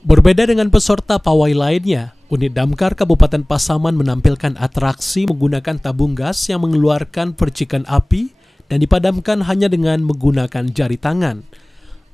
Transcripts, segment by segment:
Berbeda dengan peserta pawai lainnya, unit damkar Kabupaten Pasaman menampilkan atraksi menggunakan tabung gas yang mengeluarkan percikan api dan dipadamkan hanya dengan menggunakan jari tangan.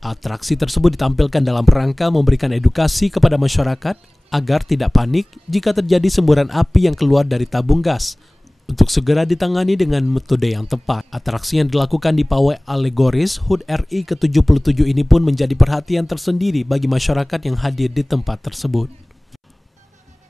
Atraksi tersebut ditampilkan dalam rangka memberikan edukasi kepada masyarakat agar tidak panik jika terjadi semburan api yang keluar dari tabung gas untuk segera ditangani dengan metode yang tepat. Atraksi yang dilakukan di pawai alegoris HUT RI ke-77 ini pun menjadi perhatian tersendiri bagi masyarakat yang hadir di tempat tersebut.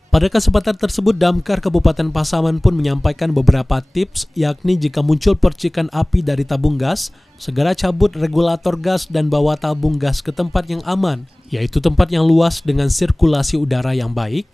Pada kesempatan tersebut, Damkar Kabupaten Pasaman pun menyampaikan beberapa tips, yakni jika muncul percikan api dari tabung gas, segera cabut regulator gas dan bawa tabung gas ke tempat yang aman, yaitu tempat yang luas dengan sirkulasi udara yang baik,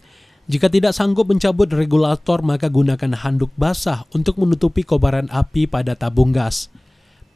jika tidak sanggup mencabut regulator, maka gunakan handuk basah untuk menutupi kobaran api pada tabung gas.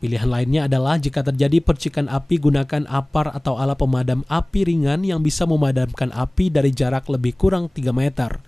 Pilihan lainnya adalah jika terjadi percikan api, gunakan apar atau alat pemadam api ringan yang bisa memadamkan api dari jarak lebih kurang 3 meter.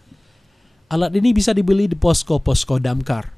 Alat ini bisa dibeli di posko-posko damkar.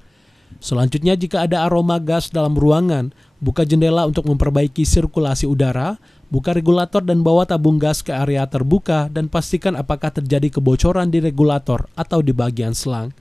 Selanjutnya, jika ada aroma gas dalam ruangan, buka jendela untuk memperbaiki sirkulasi udara, buka regulator dan bawa tabung gas ke area terbuka dan pastikan apakah terjadi kebocoran di regulator atau di bagian selang.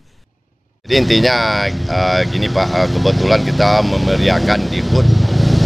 Jadi intinya uh, gini Pak, uh, kebetulan kita memeriahkan di HUT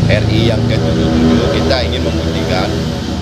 RI yang ke-77 kita ingin membuktikan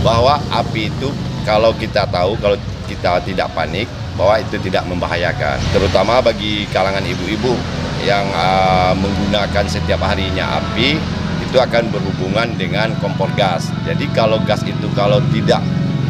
bahwa api itu kalau kita tahu, kalau kita tidak panik, bahwa itu tidak membahayakan. Terutama bagi kalangan ibu-ibu yang uh, menggunakan setiap harinya api, itu akan berhubungan dengan kompor gas. Jadi kalau gas itu kalau tidak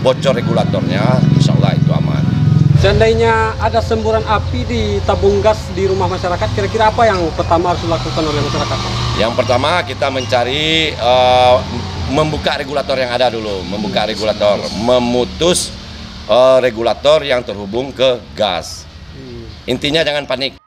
bocor regulatornya, insya Allah itu aman. Seandainya ada semburan api di tabung gas di rumah masyarakat, kira-kira apa yang pertama harus dilakukan oleh masyarakat? Yang pertama kita mencari uh, membuka regulator yang ada dulu, membuka regulator, memutus uh, regulator yang terhubung ke gas. Hmm. Intinya jangan panik.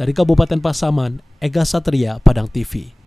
Dari Kabupaten Pasaman, Ega Satria, Padang TV.